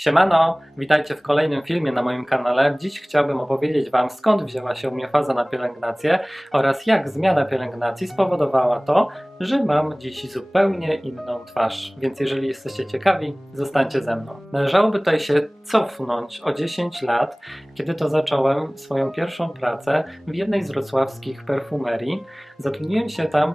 Siemano, witajcie w kolejnym filmie na moim kanale. Dziś chciałbym opowiedzieć Wam skąd wzięła się u mnie faza na pielęgnację oraz jak zmiana pielęgnacji spowodowała to, że mam dziś zupełnie inną twarz. Więc jeżeli jesteście ciekawi, zostańcie ze mną. Należałoby tutaj się cofnąć o 10 lat, kiedy to zacząłem swoją pierwszą pracę w jednej z wrocławskich perfumerii. Zatrudniłem się tam,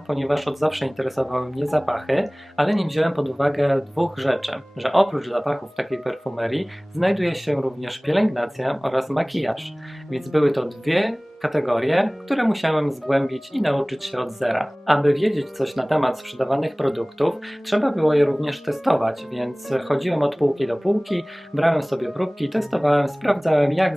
ponieważ od zawsze interesowały mnie zapachy, ale nie wziąłem pod uwagę dwóch rzeczy, że oprócz zapachów takiej perfumerii znajduje się również pielęgnacja oraz makijaż, więc były to dwie kategorie, które musiałem zgłębić i nauczyć się od zera. Aby wiedzieć coś na temat sprzedawanych produktów, trzeba było je również testować, więc chodziłem od półki do półki, brałem sobie próbki, testowałem, sprawdzałem jak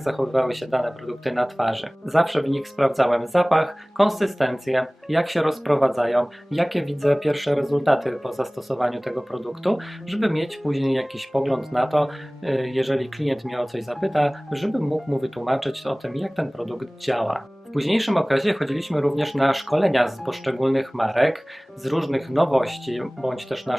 zachowywały się dane produkty na twarzy. Zawsze w nich sprawdzałem zapach, konsystencję, jak się rozprowadzają, jakie widzę pierwsze rezultaty po zastosowaniu tego produktu, żeby mieć później jakiś pogląd na to, y, jeżeli klient mnie o coś zapyta, żebym mógł mu wytłumaczyć o tym, jak ten produkt działa. W późniejszym okresie chodziliśmy również na szkolenia z poszczególnych marek, z różnych nowości, bądź też na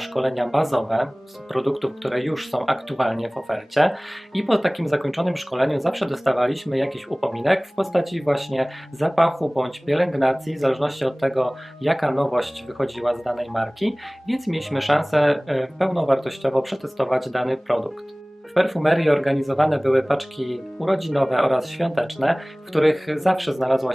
szkolenia bazowe z produktów, które już są aktualnie w ofercie. I po takim zakończonym szkoleniu zawsze dostawaliśmy jakiś upominek w postaci właśnie zapachu bądź pielęgnacji, w zależności od tego, jaka nowość wychodziła z danej marki, więc mieliśmy szansę e, pełnowartościowo przetestować dany produkt. W perfumerii organizowane były paczki urodzinowe oraz świąteczne, w których zawsze znalazła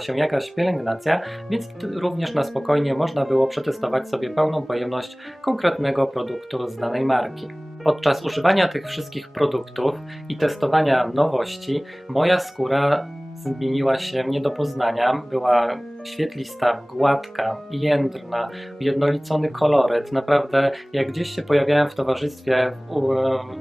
się jakaś pielęgnacja, więc również na spokojnie można było przetestować sobie pełną pojemność konkretnego produktu z danej marki. Podczas używania tych wszystkich produktów i testowania nowości, moja skóra zmieniła się nie do poznania. Była świetlista, gładka, jędrna, ujednolicony koloryt. Naprawdę, jak gdzieś się pojawiałem w towarzystwie u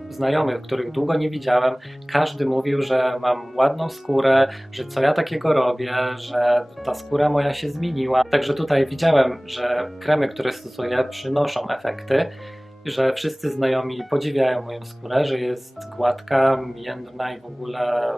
znajomych, których długo nie widziałem, każdy mówił, że mam ładną skórę, że co ja takiego robię, że ta skóra moja się zmieniła. Także tutaj widziałem, że kremy, które stosuję, przynoszą efekty że wszyscy znajomi podziwiają moją skórę, że jest gładka, jędrna i w ogóle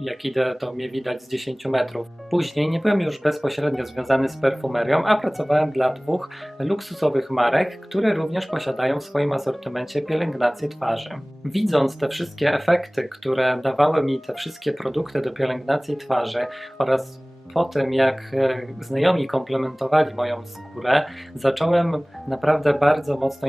jak idę, to mnie widać z 10 metrów. Później nie byłem już bezpośrednio związany z perfumerią, a pracowałem dla dwóch luksusowych marek, które również posiadają w swoim asortymencie pielęgnację twarzy. Widząc te wszystkie efekty, które dawały mi te wszystkie produkty do pielęgnacji twarzy oraz po tym, jak e, znajomi komplementowali moją skórę, zacząłem naprawdę bardzo mocno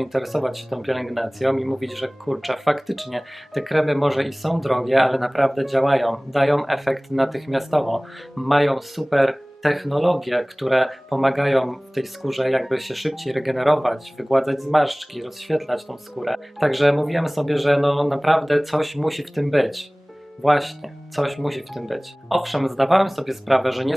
interesować się tą pielęgnacją i mówić, że kurczę, faktycznie te kremy może i są drogie, ale naprawdę działają, dają efekt natychmiastowo, mają super technologie, które pomagają tej skórze jakby się szybciej regenerować, wygładzać zmarszczki, rozświetlać tą skórę. Także mówiłem sobie, że no naprawdę coś musi w tym być. Właśnie, coś musi w tym być. Owszem, zdawałem sobie sprawę, że nie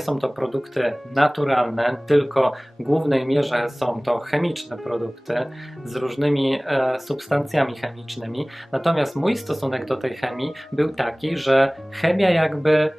są to produkty naturalne, tylko w głównej mierze są to chemiczne produkty z różnymi e, substancjami chemicznymi. Natomiast mój stosunek do tej chemii był taki, że chemia jakby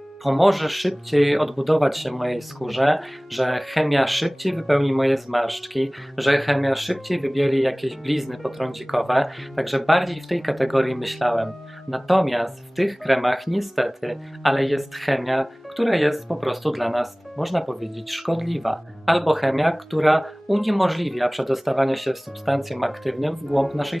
pomoże szybciej odbudować się mojej skórze, że chemia szybciej wypełni moje zmarszczki, że chemia szybciej wybieli jakieś blizny potrądzikowe, także bardziej w tej kategorii myślałem. Natomiast w tych kremach niestety, ale jest chemia, która jest po prostu dla nas, można powiedzieć, szkodliwa, albo chemia, która uniemożliwia przedostawanie się substancjom aktywnym w głąb naszej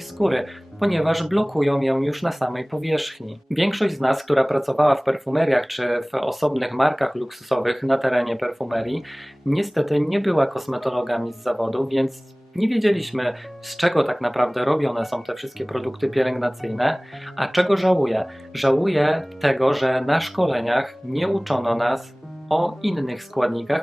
skóry, ponieważ blokują ją już na samej powierzchni. Większość z nas, która pracowała w perfumeriach czy w osobnych markach luksusowych na terenie perfumerii, niestety nie była kosmetologami z zawodu, więc nie wiedzieliśmy, z czego tak naprawdę robione są te wszystkie produkty pielęgnacyjne, a czego żałuję? Żałuję tego, że na szkoleniach nie uczono nas o innych składnikach,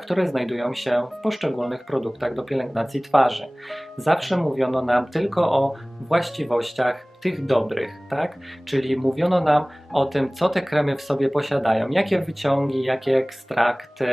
które znajdują się w poszczególnych produktach do pielęgnacji twarzy. Zawsze mówiono nam tylko o właściwościach tych dobrych, tak? Czyli mówiono nam o tym, co te kremy w sobie posiadają, jakie wyciągi, jakie ekstrakty,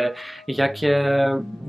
jakie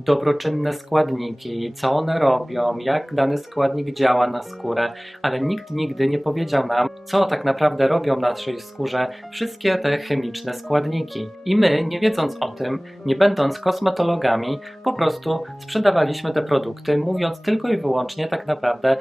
dobroczynne składniki, co one robią, jak dany składnik działa na skórę, ale nikt nigdy nie powiedział nam, co tak naprawdę robią na naszej skórze wszystkie te chemiczne składniki. I my, nie wiedząc o tym, nie będąc kosmetologami, po prostu sprzedawaliśmy te produkty, mówiąc tylko i wyłącznie tak naprawdę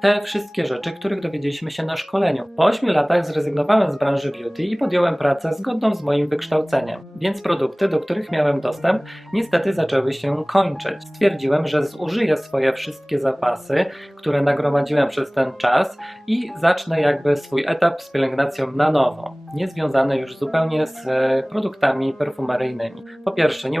te wszystkie rzeczy, których dowiedzieliśmy się na szkoleniu. Po 8 latach zrezygnowałem z branży beauty i podjąłem pracę zgodną z moim wykształceniem, więc produkty, do których miałem dostęp, niestety zaczęły się kończyć. Stwierdziłem, że zużyję swoje wszystkie zapasy, które nagromadziłem przez ten czas i zacznę jakby swój etap z pielęgnacją na nowo, niezwiązany już zupełnie z e, produktami perfumeryjnymi. Po pierwsze, nie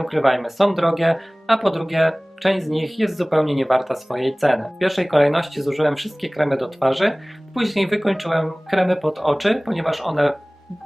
ukrywajmy, są drogie, a po drugie, część z nich jest zupełnie nie warta swojej ceny. W pierwszej kolejności zużyłem wszystkie kremy do twarzy, później wykończyłem kremy pod oczy, ponieważ one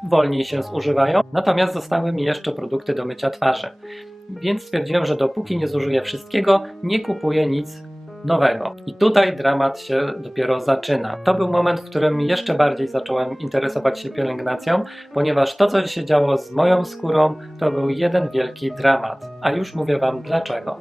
wolniej się zużywają, natomiast zostały mi jeszcze produkty do mycia twarzy. Więc stwierdziłem, że dopóki nie zużyję wszystkiego, nie kupuję nic nowego. I tutaj dramat się dopiero zaczyna. To był moment, w którym jeszcze bardziej zacząłem interesować się pielęgnacją, ponieważ to, co się działo z moją skórą, to był jeden wielki dramat. A już mówię Wam dlaczego.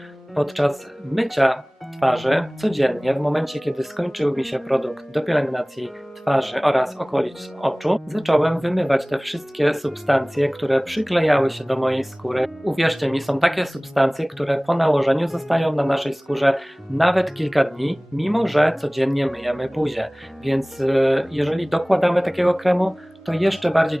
Podczas mycia twarzy codziennie, w momencie kiedy skończył mi się produkt do pielęgnacji twarzy oraz okolic oczu, zacząłem wymywać te wszystkie substancje, które przyklejały się do mojej skóry. Uwierzcie mi, są takie substancje, które po nałożeniu zostają na naszej skórze nawet kilka dni, mimo że codziennie myjemy buzię. Więc yy, jeżeli dokładamy takiego kremu, to jeszcze bardziej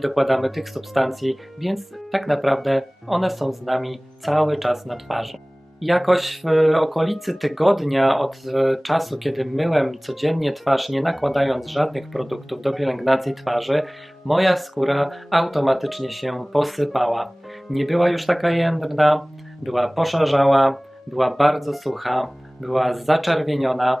dokładamy tych substancji, więc tak naprawdę one są z nami cały czas na twarzy. Jakoś w okolicy tygodnia od e, czasu, kiedy myłem codziennie twarz, nie nakładając żadnych produktów do pielęgnacji twarzy, moja skóra automatycznie się posypała. Nie była już taka jędrna, była poszarzała, była bardzo sucha, była zaczerwieniona,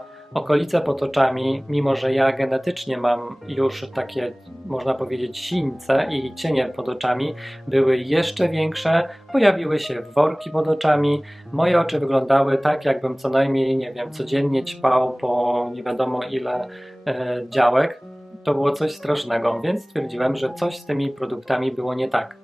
okolice pod oczami, mimo że ja genetycznie mam już takie, można powiedzieć, sińce i cienie pod oczami, były jeszcze większe, pojawiły się worki pod oczami, moje oczy wyglądały tak, jakbym co najmniej, nie wiem, codziennie ćpał po nie wiadomo ile e, działek. To było coś strasznego, więc stwierdziłem, że coś z tymi produktami było nie tak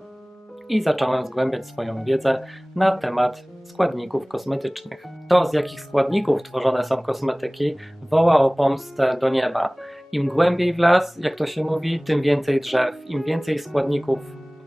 i zacząłem zgłębiać swoją wiedzę na temat składników kosmetycznych. To, z jakich składników tworzone są kosmetyki, woła o pomstę do nieba. Im głębiej w las, jak to się mówi, tym więcej drzew. Im więcej składników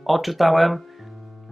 oczytałem,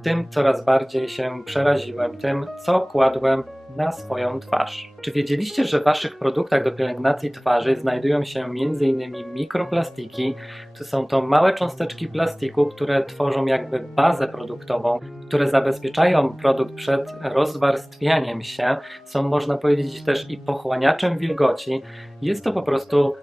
tym coraz bardziej się przeraziłem tym, co kładłem na swoją twarz. Czy wiedzieliście, że w Waszych produktach do pielęgnacji twarzy znajdują się m.in. mikroplastiki? To są to małe cząsteczki plastiku, które tworzą jakby bazę produktową, które zabezpieczają produkt przed rozwarstwianiem się. Są, można powiedzieć, też i pochłaniaczem wilgoci. Jest to po prostu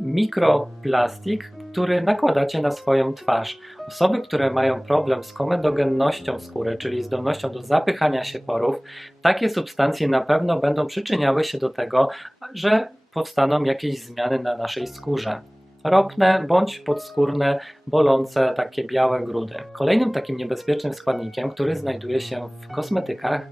mikroplastik, który nakładacie na swoją twarz. Osoby, które mają problem z komedogennością skóry, czyli zdolnością do zapychania się porów, takie substancje na pewno będą przyczyniały się do tego, że powstaną jakieś zmiany na naszej skórze ropne bądź podskórne, bolące, takie białe grudy. Kolejnym takim niebezpiecznym składnikiem, który znajduje się w kosmetykach,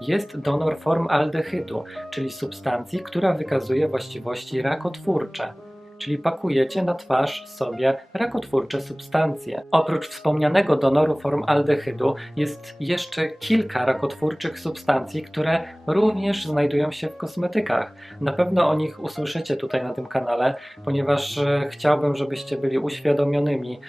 jest donor form aldehydu, czyli substancji, która wykazuje właściwości rakotwórcze czyli pakujecie na twarz sobie rakotwórcze substancje. Oprócz wspomnianego donoru form aldehydu jest jeszcze kilka rakotwórczych substancji, które również znajdują się w kosmetykach. Na pewno o nich usłyszycie tutaj na tym kanale, ponieważ e, chciałbym, żebyście byli uświadomionymi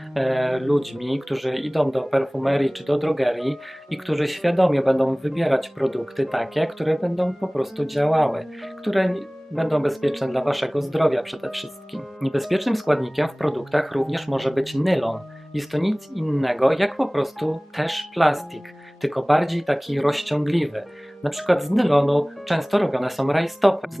e, ludźmi, którzy idą do perfumerii czy do drogerii i którzy świadomie będą wybierać produkty takie, które będą po prostu działały, które będą bezpieczne dla Waszego zdrowia przede wszystkim. Niebezpiecznym składnikiem w produktach również może być nylon. Jest to nic innego jak po prostu też plastik, tylko bardziej taki rozciągliwy. Na przykład z nylonu często robione są rajstopy, z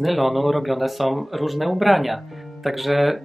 nylonu robione są różne ubrania. Także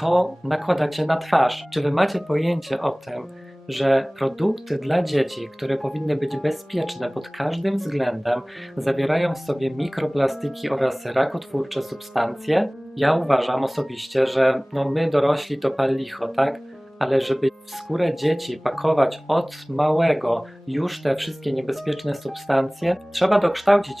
to nakładacie na twarz. Czy wy macie pojęcie o tym, że produkty dla dzieci, które powinny być bezpieczne pod każdym względem, zawierają w sobie mikroplastiki oraz rakotwórcze substancje. Ja uważam osobiście, że no my dorośli to pal licho, tak? Ale żeby w skórę dzieci pakować od małego już te wszystkie niebezpieczne substancje, trzeba dokształcić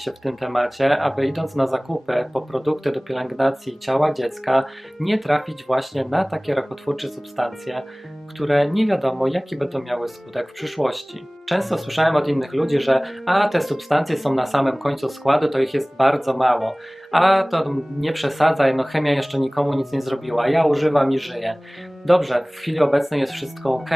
się w tym temacie, aby idąc na zakupy po produkty do pielęgnacji ciała dziecka, nie trafić właśnie na takie rakotwórcze substancje, które nie wiadomo jaki będą miały skutek w przyszłości. Często słyszałem od innych ludzi, że a te substancje są na samym końcu składu, to ich jest bardzo mało. A to nie przesadzaj, no chemia jeszcze nikomu nic nie zrobiła, ja używam i żyję. Dobrze, w chwili obecnej jest wszystko ok,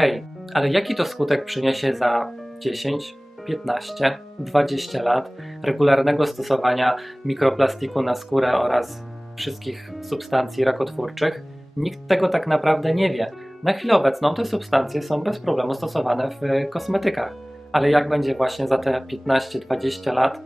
ale jaki to skutek przyniesie za 10, 15, 20 lat regularnego stosowania mikroplastiku na skórę oraz wszystkich substancji rakotwórczych, nikt tego tak naprawdę nie wie. Na chwilę obecną te substancje są bez problemu stosowane w kosmetykach, ale jak będzie właśnie za te 15-20 lat,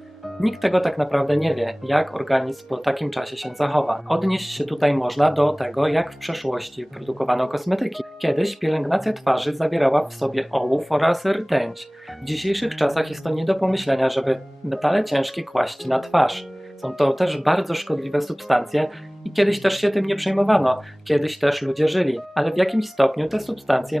nikt tego tak naprawdę nie wie, jak organizm po takim czasie się zachowa. Odnieść się tutaj można do tego, jak w przeszłości produkowano kosmetyki. Kiedyś pielęgnacja twarzy zawierała w sobie ołów oraz rtęć. W dzisiejszych czasach jest to nie do pomyślenia, żeby metale ciężkie kłaść na twarz. Są to też bardzo szkodliwe substancje i kiedyś też się tym nie przejmowano, kiedyś też ludzie żyli, ale w jakimś stopniu te substancje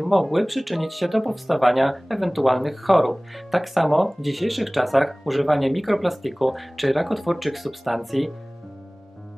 mogły przyczynić się do powstawania ewentualnych chorób. Tak samo w dzisiejszych czasach używanie mikroplastiku czy rakotwórczych substancji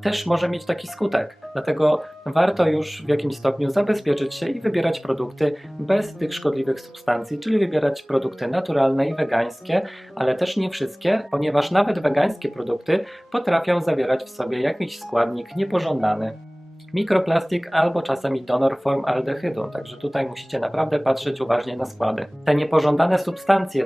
też może mieć taki skutek. Dlatego warto już w jakimś stopniu zabezpieczyć się i wybierać produkty bez tych szkodliwych substancji, czyli wybierać produkty naturalne i wegańskie, ale też nie wszystkie, ponieważ nawet wegańskie produkty potrafią zawierać w sobie jakiś składnik niepożądany mikroplastik albo czasami donor form aldehydu, także tutaj musicie naprawdę patrzeć uważnie na składy. Te niepożądane substancje,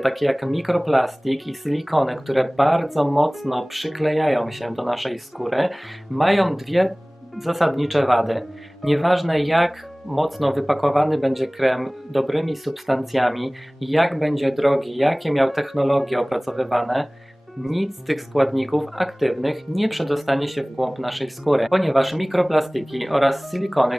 takie jak mikroplastik i silikony, które bardzo mocno przyklejają się do naszej skóry, mają dwie zasadnicze wady. Nieważne jak mocno wypakowany będzie krem dobrymi substancjami, jak będzie drogi, jakie miał technologie opracowywane, nic z tych składników aktywnych nie przedostanie się w głąb naszej skóry, ponieważ mikroplastiki oraz silikony,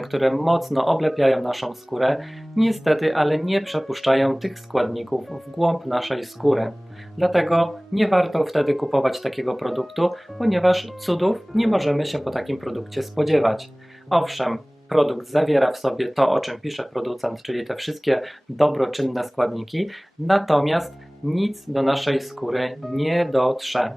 które mocno oblepiają naszą skórę, niestety, ale nie przepuszczają tych składników w głąb naszej skóry. Dlatego nie warto wtedy kupować takiego produktu, ponieważ cudów nie możemy się po takim produkcie spodziewać. Owszem, produkt zawiera w sobie to, o czym pisze producent, czyli te wszystkie dobroczynne składniki, natomiast nic do naszej skóry nie dotrze,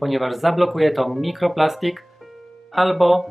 ponieważ zablokuje to mikroplastik albo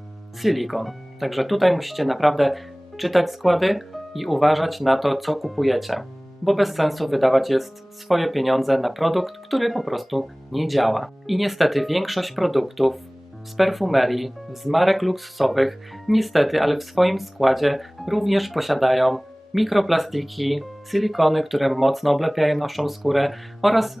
silikon. Także tutaj musicie naprawdę czytać składy i uważać na to, co kupujecie, bo bez sensu wydawać jest swoje pieniądze na produkt, który po prostu nie działa. I niestety większość produktów z perfumerii, z marek luksusowych, niestety, ale w swoim składzie również posiadają mikroplastiki, silikony, które mocno oblepiają naszą skórę oraz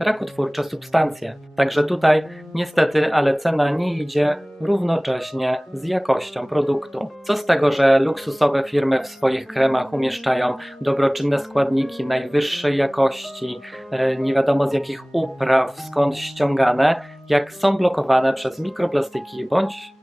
rakotwórcze substancje. Także tutaj niestety, ale cena nie idzie równocześnie z jakością produktu. Co z tego, że luksusowe firmy w swoich kremach umieszczają dobroczynne składniki najwyższej jakości, e, nie wiadomo z jakich upraw, skąd ściągane, jak są blokowane przez mikroplastiki bądź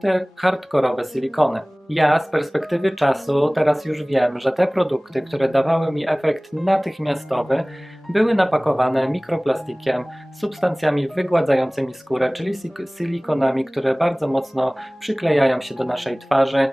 te hardkorowe silikony. Ja z perspektywy czasu teraz już wiem, że te produkty, które dawały mi efekt natychmiastowy, były napakowane mikroplastikiem, substancjami wygładzającymi skórę, czyli silikonami, które bardzo mocno przyklejają się do naszej twarzy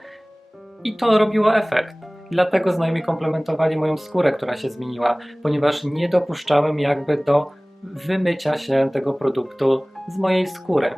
i to robiło efekt. Dlatego znajomi komplementowali moją skórę, która się zmieniła, ponieważ nie dopuszczałem jakby do wymycia się tego produktu z mojej skóry.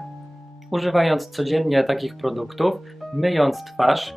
Używając codziennie takich produktów, myjąc twarz,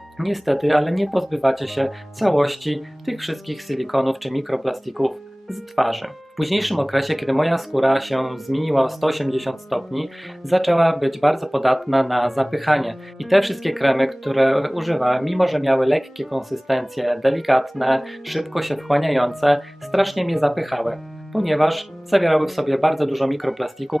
niestety, ale nie pozbywacie się całości tych wszystkich silikonów czy mikroplastików z twarzy. W późniejszym okresie, kiedy moja skóra się zmieniła o 180 stopni, zaczęła być bardzo podatna na zapychanie. I te wszystkie kremy, które używałem, mimo że miały lekkie konsystencje, delikatne, szybko się wchłaniające, strasznie mnie zapychały ponieważ zawierały w sobie bardzo dużo mikroplastiku,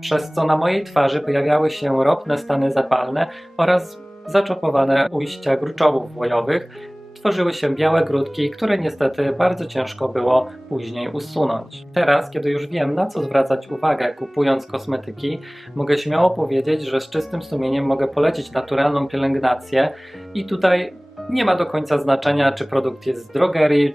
przez co na mojej twarzy pojawiały się ropne stany zapalne oraz zaczopowane ujścia gruczołów włojowych, tworzyły się białe grudki, które niestety bardzo ciężko było później usunąć. Teraz, kiedy już wiem na co zwracać uwagę kupując kosmetyki, mogę śmiało powiedzieć, że z czystym sumieniem mogę polecić naturalną pielęgnację i tutaj nie ma do końca znaczenia, czy produkt jest z drogerii,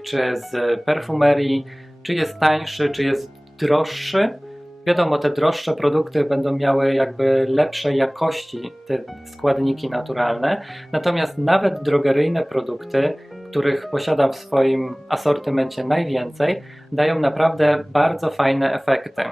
czy z perfumerii, czy jest tańszy, czy jest droższy. Wiadomo, te droższe produkty będą miały jakby lepszej jakości te składniki naturalne, natomiast nawet drogeryjne produkty, których posiadam w swoim asortymencie najwięcej, dają naprawdę bardzo fajne efekty.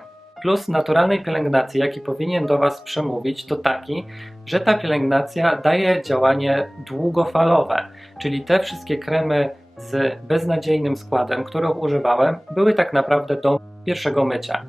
Plus naturalnej pielęgnacji, jaki powinien do Was przemówić, to taki, że ta pielęgnacja daje działanie długofalowe, czyli te wszystkie kremy z beznadziejnym składem, których używałem, były tak naprawdę do pierwszego mycia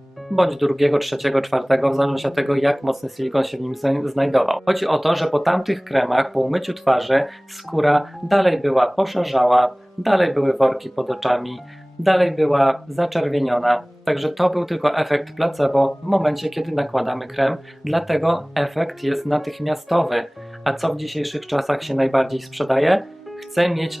bądź drugiego, trzeciego, czwartego, w zależności od tego, jak mocny silikon się w nim znajdował. Chodzi o to, że po tamtych kremach, po umyciu twarzy, skóra dalej była poszarzała, dalej były worki pod oczami, dalej była zaczerwieniona. Także to był tylko efekt placebo w momencie, kiedy nakładamy krem, dlatego efekt jest natychmiastowy. A co w dzisiejszych czasach się najbardziej sprzedaje? Chcę mieć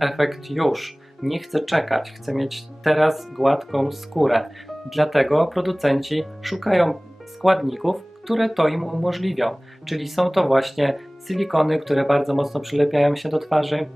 efekt już. Nie chcę czekać, chcę mieć teraz gładką skórę. Dlatego producenci szukają składników, które to im umożliwią. Czyli są to właśnie silikony, które bardzo mocno przylepiają się do twarzy,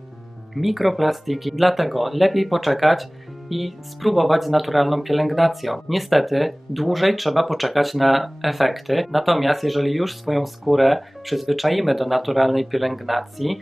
mikroplastiki. Dlatego lepiej poczekać i spróbować z naturalną pielęgnacją. Niestety, dłużej trzeba poczekać na efekty, natomiast jeżeli już swoją skórę przyzwyczaimy do naturalnej pielęgnacji,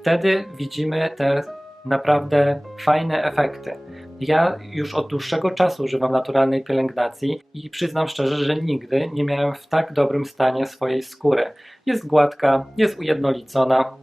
wtedy widzimy te naprawdę fajne efekty. Ja już od dłuższego czasu używam naturalnej pielęgnacji i przyznam szczerze, że nigdy nie miałem w tak dobrym stanie swojej skóry. Jest gładka, jest ujednolicona,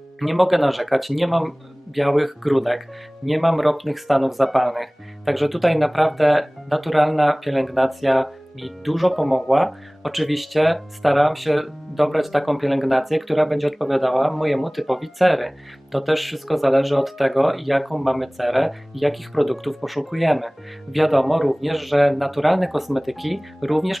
nie mogę narzekać, nie mam białych grudek, nie mam ropnych stanów zapalnych. Także tutaj naprawdę naturalna pielęgnacja mi dużo pomogła. Oczywiście staram się dobrać taką pielęgnację, która będzie odpowiadała mojemu typowi cery. To też wszystko zależy od tego, jaką mamy cerę i jakich produktów poszukujemy. Wiadomo również, że naturalne kosmetyki również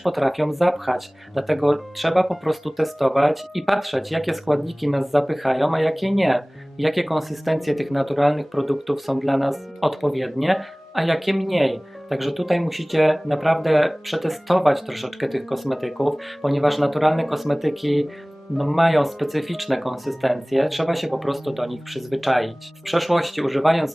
potrafią zapchać, dlatego trzeba po prostu testować i patrzeć, jakie składniki nas zapychają, a jakie nie. Jakie konsystencje tych naturalnych produktów są dla nas odpowiednie, a jakie mniej. Także tutaj musicie naprawdę przetestować troszeczkę tych kosmetyków, ponieważ naturalne kosmetyki no, mają specyficzne konsystencje, trzeba się po prostu do nich przyzwyczaić. W przeszłości, używając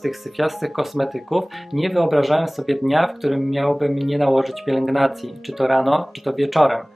tych syfiastych kosmetyków, nie wyobrażałem sobie dnia, w którym miałbym nie nałożyć pielęgnacji, czy to rano, czy to wieczorem,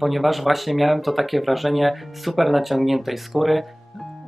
ponieważ właśnie miałem to takie wrażenie super naciągniętej skóry,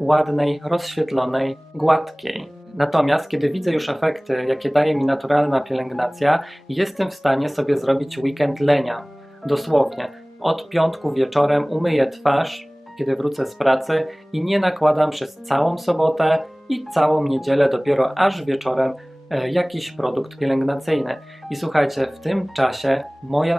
ładnej, rozświetlonej, gładkiej. Natomiast kiedy widzę już efekty, jakie daje mi naturalna pielęgnacja, jestem w stanie sobie zrobić weekend lenia. Dosłownie. Od piątku wieczorem umyję twarz, kiedy wrócę z pracy i nie nakładam przez całą sobotę i całą niedzielę dopiero aż wieczorem e, jakiś produkt pielęgnacyjny. I słuchajcie, w tym czasie moja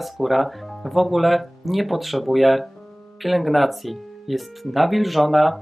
skóra w ogóle nie potrzebuje pielęgnacji. Jest nawilżona,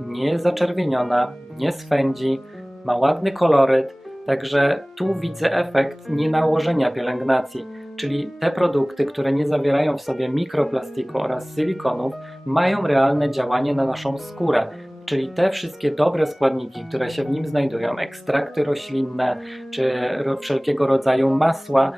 nie zaczerwieniona, nie swędzi, ma ładny koloryt, także tu widzę efekt nienałożenia pielęgnacji, czyli te produkty, które nie zawierają w sobie mikroplastiku oraz silikonów, mają realne działanie na naszą skórę. Czyli te wszystkie dobre składniki, które się w nim znajdują, ekstrakty roślinne czy wszelkiego rodzaju masła,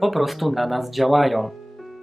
po prostu na nas działają.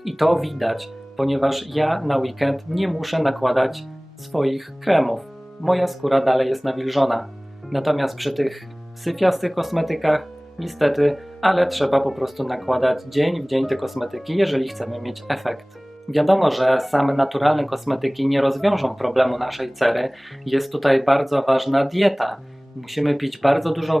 I to widać, ponieważ ja na weekend nie muszę nakładać swoich kremów. Moja skóra dalej jest nawilżona. Natomiast przy tych syfiastych kosmetykach, niestety, ale trzeba po prostu nakładać dzień w dzień te kosmetyki, jeżeli chcemy mieć efekt. Wiadomo, że same naturalne kosmetyki nie rozwiążą problemu naszej cery. Jest tutaj bardzo ważna dieta. Musimy pić bardzo dużo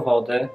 wody,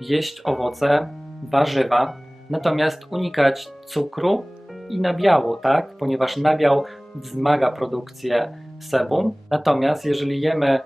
jeść owoce, warzywa, natomiast unikać cukru i nabiału, tak? Ponieważ nabiał wzmaga produkcję sebum. Natomiast jeżeli jemy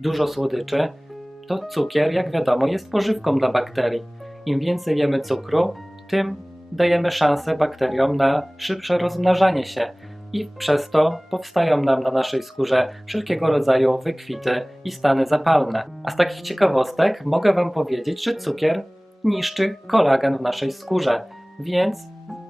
dużo słodyczy, to cukier, jak wiadomo, jest pożywką dla bakterii. Im więcej jemy cukru, tym dajemy szansę bakteriom na szybsze rozmnażanie się i przez to powstają nam na naszej skórze wszelkiego rodzaju wykwity i stany zapalne. A z takich ciekawostek mogę Wam powiedzieć, że cukier niszczy kolagen w naszej skórze, więc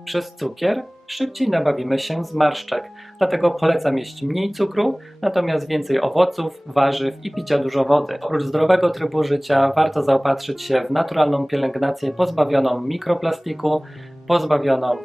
przez cukier szybciej nabawimy się zmarszczek. Dlatego polecam jeść mniej cukru, natomiast więcej owoców, warzyw i picia dużo wody. Oprócz zdrowego trybu życia warto zaopatrzyć się w naturalną pielęgnację pozbawioną mikroplastiku, pozbawioną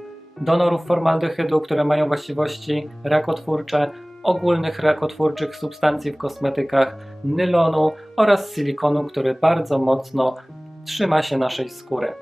donorów formaldehydu, które mają właściwości rakotwórcze, ogólnych rakotwórczych substancji w kosmetykach, nylonu oraz silikonu, który bardzo mocno trzyma się naszej skóry,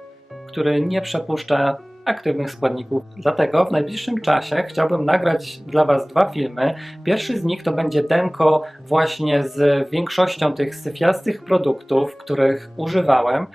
który nie przepuszcza aktywnych składników. Dlatego w najbliższym czasie chciałbym nagrać dla Was dwa filmy. Pierwszy z nich to będzie denko właśnie z większością tych syfiastych produktów, których używałem,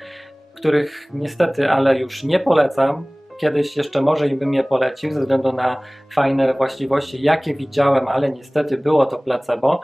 których niestety, ale już nie polecam. Kiedyś jeszcze może i bym je polecił ze względu na fajne właściwości, jakie widziałem, ale niestety było to placebo.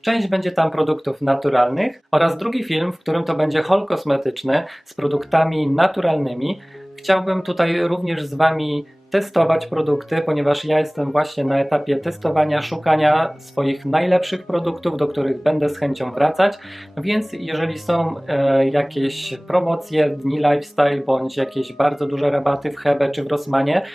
Część będzie tam produktów naturalnych oraz drugi film, w którym to będzie hol kosmetyczny z produktami naturalnymi, Chciałbym tutaj również z Wami testować produkty, ponieważ ja jestem właśnie na etapie testowania, szukania swoich najlepszych produktów, do których będę z chęcią wracać. Więc jeżeli są e, jakieś promocje, dni lifestyle bądź jakieś bardzo duże rabaty w Hebe czy w Rossmanie,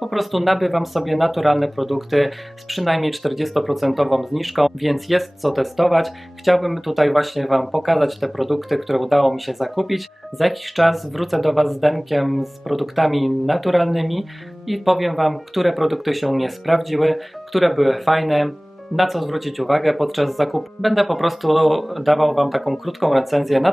po prostu nabywam sobie naturalne produkty z przynajmniej 40% zniżką, więc jest co testować. Chciałbym tutaj właśnie Wam pokazać te produkty, które udało mi się zakupić. Za jakiś czas wrócę do Was z denkiem z produktami naturalnymi i powiem Wam, które produkty się u mnie sprawdziły, które były fajne, na co zwrócić uwagę podczas zakupu. Będę po prostu dawał Wam taką krótką recenzję na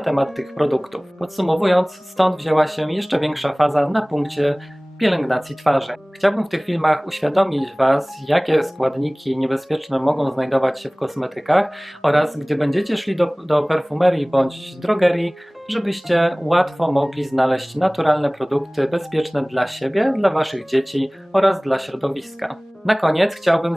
temat tych produktów. Podsumowując, stąd wzięła się jeszcze większa faza na punkcie pielęgnacji twarzy. Chciałbym w tych filmach uświadomić Was, jakie składniki niebezpieczne mogą znajdować się w kosmetykach oraz gdy będziecie szli do, do perfumerii bądź drogerii, żebyście łatwo mogli znaleźć naturalne produkty bezpieczne dla siebie, dla Waszych dzieci oraz dla środowiska. Na koniec chciałbym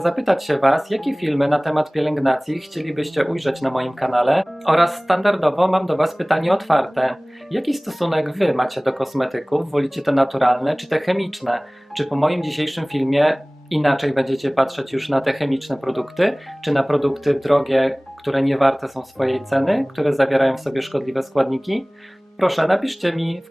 zapytać się Was, jakie filmy na temat pielęgnacji chcielibyście ujrzeć na moim kanale oraz standardowo mam do Was pytanie otwarte. Jaki stosunek Wy macie do kosmetyków? Wolicie te naturalne czy te chemiczne? Czy po moim dzisiejszym filmie inaczej będziecie patrzeć już na te chemiczne produkty, czy na produkty drogie, które nie warte są swojej ceny, które zawierają w sobie szkodliwe składniki? Proszę, napiszcie mi w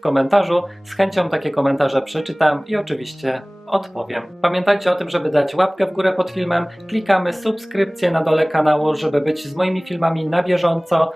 komentarzu. Z chęcią takie komentarze przeczytam i oczywiście odpowiem. Pamiętajcie o tym, żeby dać łapkę w górę pod filmem. Klikamy subskrypcję na dole kanału, żeby być z moimi filmami na bieżąco.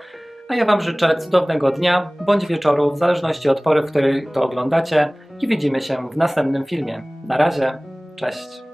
A ja Wam życzę cudownego dnia bądź wieczoru, w zależności od pory, w której to oglądacie. I widzimy się w następnym filmie. Na razie, cześć.